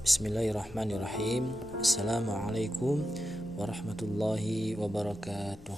Bismillahirrahmanirrahim. Assalamualaikum warahmatullahi wabarakatuh.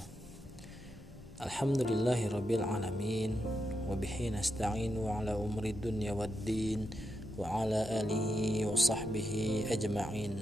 Alhamdulillahi rabbil alamin. Wabihi nasta'inu ala umri dunya wad din. Wa ala alihi wa sahbihi ajma'in.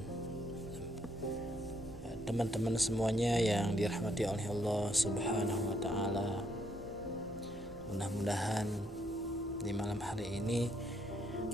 Teman-teman semuanya yang dirahmati oleh Allah subhanahu wa ta'ala. Mudah-mudahan di malam hari ini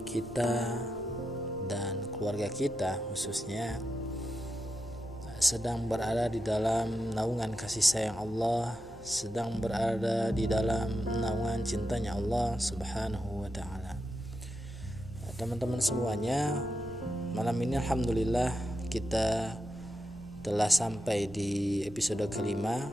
kita dan keluarga kita khususnya sedang berada di dalam naungan kasih sayang Allah, sedang berada di dalam naungan cintanya Allah Subhanahu wa taala. Teman-teman semuanya, malam ini alhamdulillah kita telah sampai di episode kelima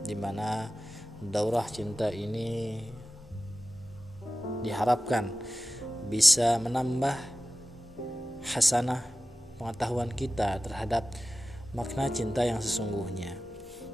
di mana daurah cinta ini diharapkan bisa menambah hasanah pengetahuan kita terhadap makna cinta yang sesungguhnya.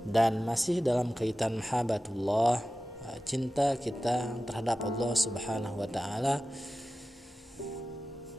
Dan masih dalam kaitan mahabbatullah cinta kita terhadap Allah Subhanahu wa taala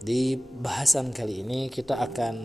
di bahasan kali ini kita akan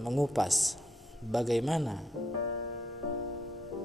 mengupas bagaimana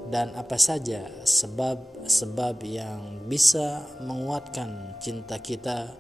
dan apa saja sebab-sebab yang bisa menguatkan cinta kita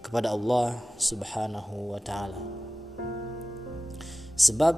kepada Allah Subhanahu wa taala. Sebab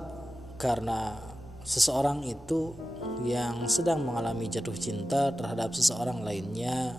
karena seseorang itu yang sedang mengalami jatuh cinta terhadap seseorang lainnya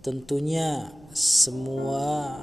tentunya semua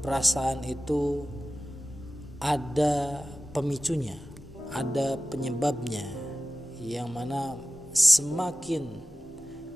perasaan itu ada pemicunya, ada penyebabnya yang mana semakin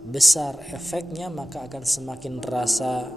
besar efeknya maka akan semakin terasa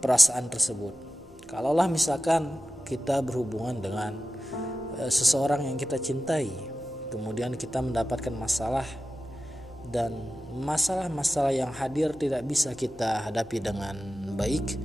perasaan tersebut. Kalaulah misalkan kita berhubungan dengan e, seseorang yang kita cintai, kemudian kita mendapatkan masalah dan masalah-masalah yang hadir tidak bisa kita hadapi dengan baik,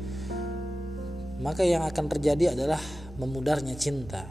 maka yang akan terjadi adalah memudarnya cinta.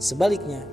Sebaliknya,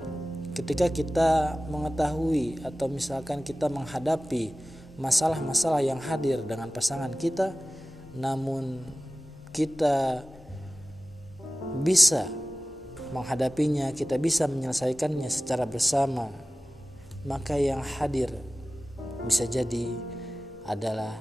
ketika kita mengetahui atau misalkan kita menghadapi masalah-masalah yang hadir dengan pasangan kita, namun kita bisa menghadapinya, kita bisa menyelesaikannya secara bersama, maka yang hadir bisa jadi adalah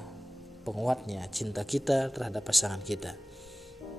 penguatnya cinta kita terhadap pasangan kita.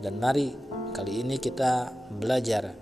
Dan mari kali ini kita belajar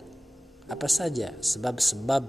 apa saja sebab-sebab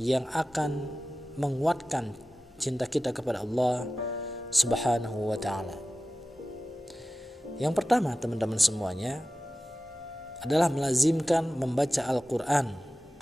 yang akan menguatkan cinta kita kepada Allah Subhanahu wa taala. Yang pertama, teman-teman semuanya, adalah melazimkan membaca Al-Quran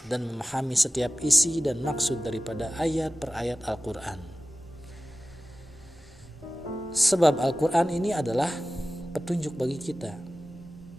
dan memahami setiap isi dan maksud daripada ayat per ayat Al-Quran. Sebab Al-Quran ini adalah petunjuk bagi kita.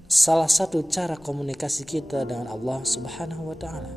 Salah satu cara komunikasi kita dengan Allah Subhanahu wa Ta'ala.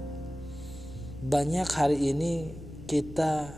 Banyak hari ini kita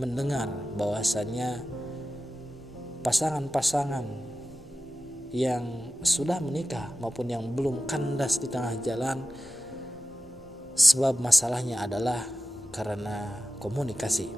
mendengar bahwasanya pasangan-pasangan yang sudah menikah maupun yang belum kandas di tengah jalan sebab masalahnya adalah karena komunikasi.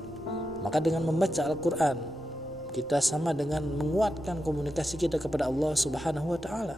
Maka dengan membaca Al-Quran kita sama dengan menguatkan komunikasi kita kepada Allah Subhanahu wa taala.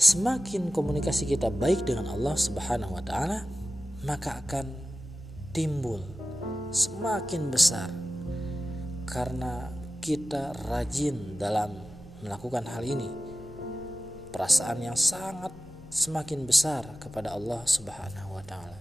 Semakin komunikasi kita baik dengan Allah Subhanahu wa taala maka akan timbul semakin besar. Karena kita rajin dalam melakukan hal ini, perasaan yang sangat semakin besar kepada Allah Subhanahu wa taala.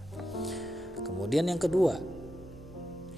Kemudian yang kedua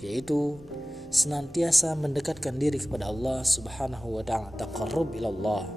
yaitu senantiasa mendekatkan diri kepada Allah Subhanahu wa taala, taqarrub ilallah.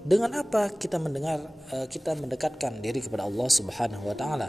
Dengan apa kita mendengar eh, kita mendekatkan diri kepada Allah Subhanahu wa taala?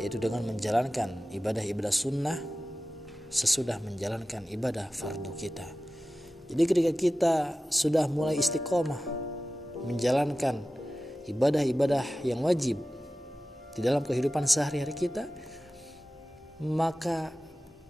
Yaitu dengan menjalankan ibadah-ibadah sunnah sesudah menjalankan ibadah fardu kita. Jadi ketika kita sudah mulai istiqomah menjalankan ibadah-ibadah yang wajib di dalam kehidupan sehari-hari kita, maka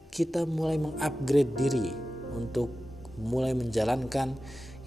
kita mulai mengupgrade diri untuk mulai menjalankan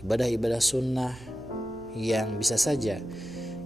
ibadah-ibadah sunnah yang bisa saja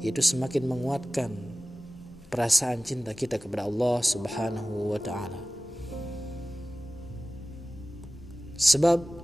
itu semakin menguatkan perasaan cinta kita kepada Allah Subhanahu wa taala. Sebab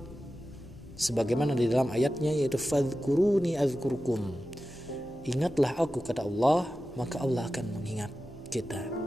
sebagaimana di dalam ayatnya yaitu fadhkuruni azkurkum ingatlah aku kata Allah maka Allah akan mengingat kita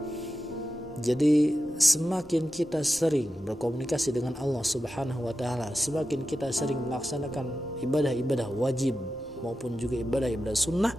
jadi semakin kita sering berkomunikasi dengan Allah Subhanahu wa taala, semakin kita sering melaksanakan ibadah-ibadah wajib maupun juga ibadah-ibadah sunnah,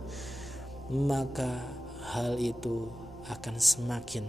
maka hal itu akan semakin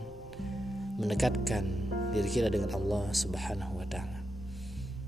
mendekatkan diri kita dengan Allah Subhanahu wa taala.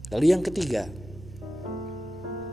Lalu yang ketiga,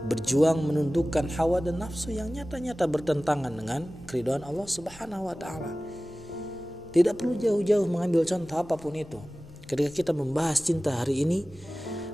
berjuang menundukkan hawa dan nafsu yang nyata-nyata bertentangan dengan keridhaan Allah Subhanahu wa taala. Tidak perlu jauh-jauh mengambil contoh apa pun itu. Ketika kita membahas cinta hari ini,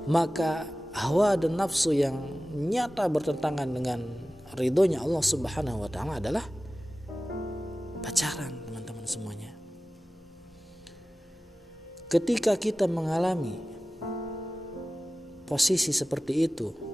maka hawa dan nafsu yang nyata bertentangan dengan ridhonya Allah Subhanahu wa taala adalah pacaran, teman-teman semuanya. Ketika kita mengalami posisi seperti itu,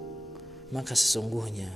maka sesungguhnya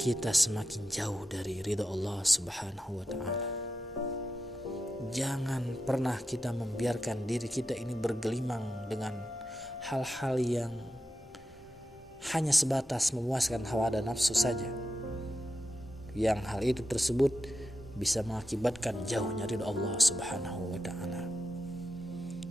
kita semakin jauh dari ridho Allah Subhanahu wa taala. Jangan pernah kita membiarkan diri kita ini bergelimang dengan hal-hal yang hanya sebatas memuaskan hawa dan nafsu saja. Yang hal itu tersebut bisa mengakibatkan jauhnya ridho Allah Subhanahu wa taala.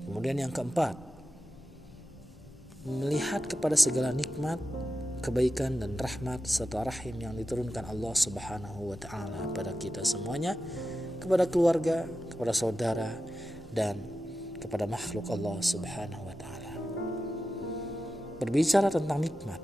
Kemudian yang keempat, melihat kepada segala nikmat, kebaikan dan rahmat serta rahim yang diturunkan Allah Subhanahu wa taala pada kita semuanya kepada keluarga, kepada saudara dan kepada makhluk Allah Subhanahu wa taala. Berbicara tentang nikmat,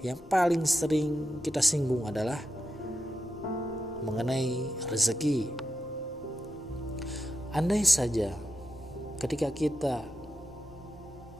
yang paling sering kita singgung adalah mengenai rezeki. Andai saja ketika kita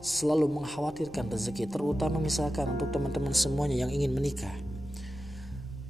selalu mengkhawatirkan rezeki, terutama misalkan untuk teman-teman semuanya yang ingin menikah,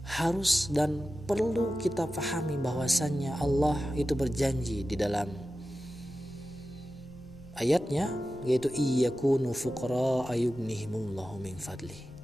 harus dan perlu kita pahami bahwasannya Allah itu berjanji di dalam ayatnya yaitu iyakunu fuqara ayughnihimullahu min fadli.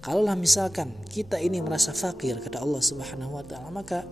Kalaulah misalkan kita ini merasa fakir kata Allah Subhanahu wa taala maka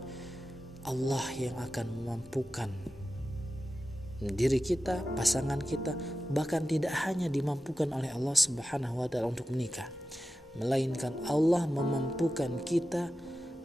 Allah yang akan memampukan diri kita, pasangan kita bahkan tidak hanya dimampukan oleh Allah Subhanahu wa taala untuk menikah melainkan Allah memampukan kita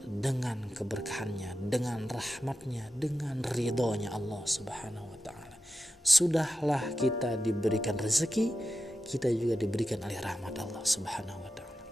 dengan keberkahannya, dengan rahmatnya, dengan ridhonya Allah Subhanahu wa taala. Sudahlah kita diberikan rezeki, kita juga diberikan oleh rahmat Allah Subhanahu wa taala.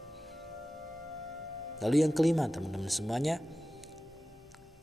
Lalu yang kelima, teman-teman semuanya,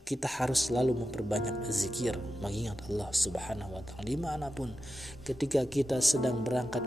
kita harus selalu memperbanyak zikir, mengingat Allah Subhanahu wa taala. Di mana pun ketika kita sedang berangkat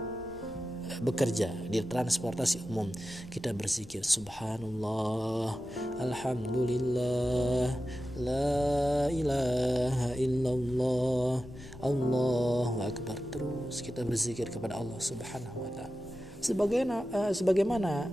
bekerja di transportasi umum kita berzikir subhanallah alhamdulillah la ilaha illallah Allahu akbar. Terus kita berzikir kepada Allah subhanahu wa taala. Sebagaimana uh, sebagaimana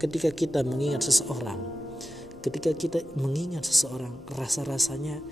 ketika kita mengingat seseorang ketika kita mengingat seseorang rasa-rasanya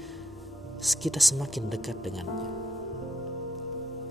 kita semakin dekat dengannya.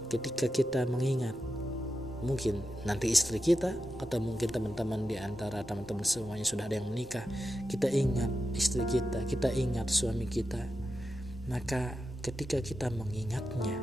Ketika kita mengingat mungkin nanti istri kita atau mungkin teman-teman di antara teman-teman semuanya sudah ada yang menikah kita ingat istri kita kita ingat suami kita maka ketika kita mengingatnya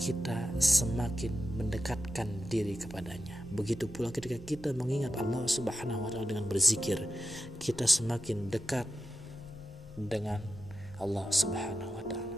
kita semakin mendekatkan diri kepadanya begitu pula ketika kita mengingat Allah Subhanahu wa taala dengan berzikir kita semakin dekat dengan Allah Subhanahu wa taala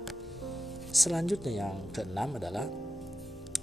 selanjutnya yang keenam adalah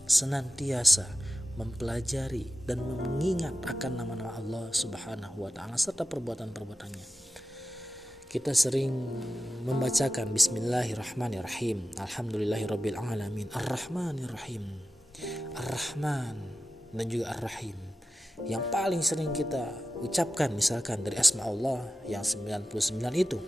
senantiasa mempelajari dan mengingat akan nama-nama Allah Subhanahu wa taala serta perbuatan-perbuatannya. Kita sering membacakan bismillahirrahmanirrahim. Alhamdulillahirabbil alamin. Arrahmanirrahim. Ar-Rahman dan juga Ar-Rahim. Yang paling sering kita ucapkan misalkan dari asma Allah yang 99 itu.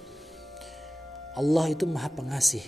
Allah itu Maha Pengasih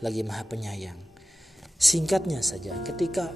lagi Maha Penyayang Singkatnya saja, ketika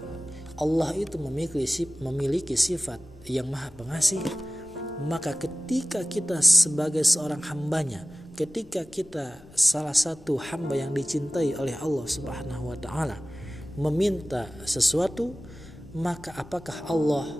Allah itu memiliki, memiliki sifat yang maha pengasih, maka ketika kita sebagai seorang hambanya, ketika kita salah satu hamba yang dicintai oleh Allah Subhanahu wa taala meminta sesuatu, maka apakah Allah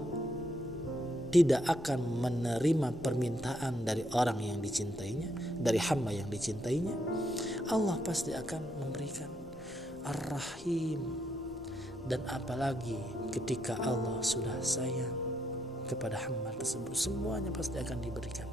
tidak akan menerima permintaan dari orang yang dicintainya, dari hamba yang dicintainya? Allah pasti akan memberikan Ar-Rahim dan apalagi ketika Allah sudah sayang kepada hamba tersebut semuanya pasti akan diberikan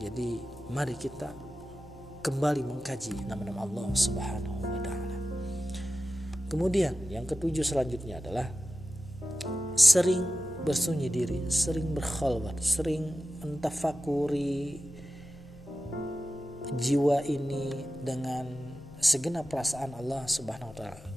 jadi mari kita kembali mengkaji nama-nama Allah Subhanahu wa taala. Kemudian yang ketujuh selanjutnya adalah sering bersunyi diri, sering berkhalwat, sering mentafakuri jiwa ini dengan segenap perasaan Allah Subhanahu wa taala.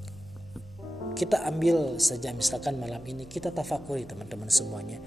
Kita ambil saja misalkan malam ini kita tafakuri teman-teman semuanya.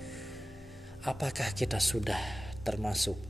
Apakah kita sudah termasuk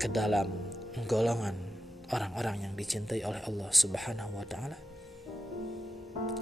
ke dalam golongan orang-orang yang dicintai oleh Allah Subhanahu wa taala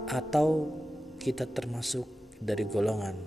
atau kita termasuk dari golongan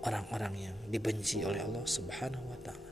orang-orang yang dibenci oleh Allah Subhanahu wa taala.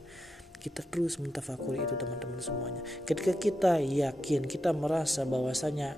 Kita terus mentafakuri itu teman-teman semuanya. Ketika kita yakin, kita merasa bahwasanya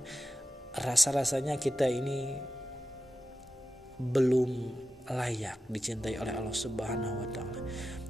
rasa-rasanya kita ini belum layak dicintai oleh Allah Subhanahu wa taala.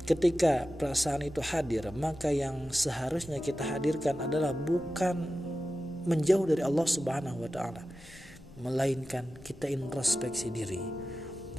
Ketika perasaan itu hadir, maka yang seharusnya kita hadirkan adalah bukan menjauh dari Allah Subhanahu wa taala, melainkan kita introspeksi diri.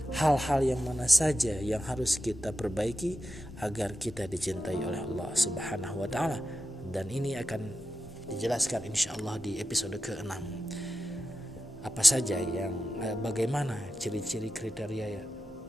Hal-hal yang mana saja yang harus kita perbaiki agar kita dicintai oleh Allah Subhanahu wa taala dan ini akan dijelaskan insya Allah di episode ke-6 apa saja yang eh, bagaimana ciri-ciri kriteria ya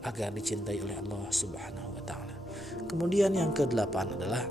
agar dicintai oleh Allah Subhanahu wa taala. Kemudian yang kedelapan adalah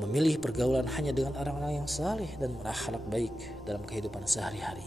memilih pergaulan hanya dengan orang-orang yang saleh dan berakhlak baik dalam kehidupan sehari-hari.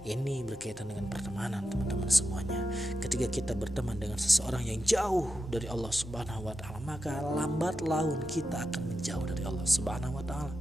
Ini berkaitan dengan pertemanan teman-teman semuanya. Ketika kita berteman dengan seseorang yang jauh dari Allah Subhanahu wa taala, maka lambat laun kita akan menjauh dari Allah Subhanahu wa taala.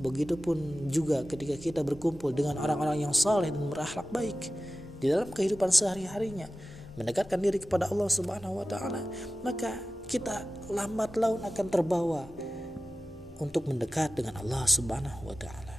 Begitupun juga ketika kita berkumpul dengan orang-orang yang saleh dan berakhlak baik di dalam kehidupan sehari-harinya mendekatkan diri kepada Allah Subhanahu wa taala, maka kita lambat laun akan terbawa untuk mendekat dengan Allah Subhanahu wa taala.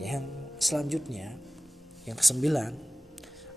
Yang selanjutnya, yang kesembilan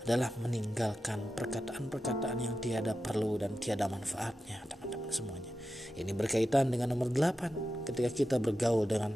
adalah meninggalkan perkataan-perkataan yang tiada perlu dan tiada manfaatnya, teman-teman semuanya. Ini berkaitan dengan nomor delapan ketika kita bergaul dengan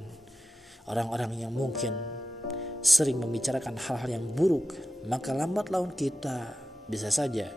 orang-orang yang mungkin sering membicarakan hal-hal yang buruk, maka lambat laun kita bisa saja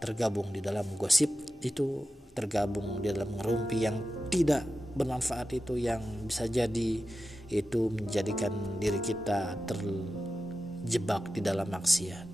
tergabung di dalam gosip itu tergabung di dalam ngerumpi yang tidak bermanfaat itu yang bisa jadi itu menjadikan diri kita terjebak di dalam maksiat.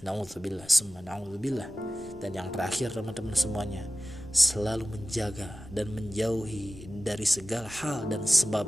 Nauzubillah, semua nauzubillah. Dan yang terakhir teman-teman semuanya, selalu menjaga dan menjauhi dari segala hal dan sebab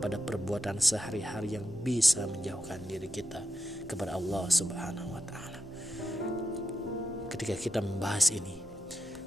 pada perbuatan sehari-hari yang bisa menjauhkan diri kita kepada Allah Subhanahu wa taala. Ketika kita membahas ini,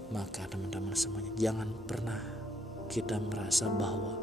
maka teman-teman semuanya jangan pernah kita merasa bahwa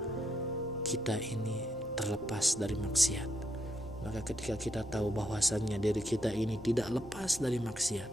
kita ini terlepas dari maksiat. Maka ketika kita tahu bahwasannya diri kita ini tidak lepas dari maksiat,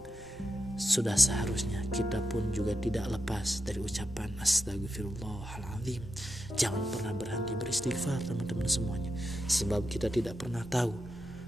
sudah seharusnya kita pun juga tidak lepas dari ucapan astagfirullahaladzim jangan pernah berhenti beristighfar teman-teman semuanya sebab kita tidak pernah tahu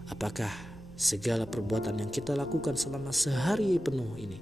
apakah segala perbuatan yang kita lakukan selama sehari penuh ini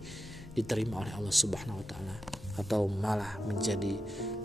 diterima oleh Allah Subhanahu wa taala atau malah menjadi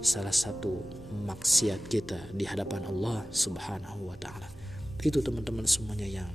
salah satu maksiat kita di hadapan Allah Subhanahu wa taala. Itu teman-teman semuanya yang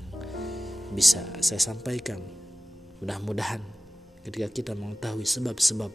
bisa saya sampaikan. Mudah-mudahan ketika kita mengetahui sebab-sebab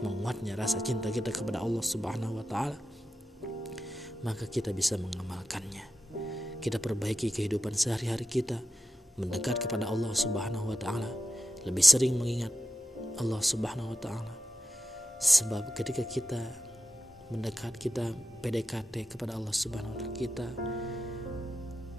menguatnya rasa cinta kita kepada Allah Subhanahu wa taala maka kita bisa mengamalkannya kita perbaiki kehidupan sehari-hari kita mendekat kepada Allah Subhanahu wa taala lebih sering mengingat Allah Subhanahu wa taala sebab ketika kita mendekat kita PDKT kepada Allah Subhanahu wa taala kita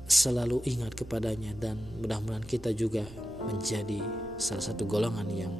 selalu ingat kepadanya dan mudah-mudahan kita juga menjadi salah satu golongan yang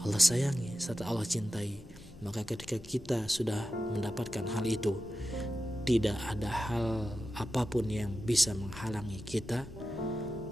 Allah sayangi serta Allah cintai maka ketika kita sudah mendapatkan hal itu tidak ada hal apa pun yang bisa menghalangi kita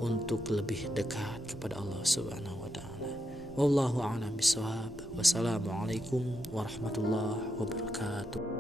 untuk lebih dekat kepada Allah Subhanahu wa taala. Wallahu a'lam bishawab. Wassalamualaikum warahmatullahi wabarakatuh.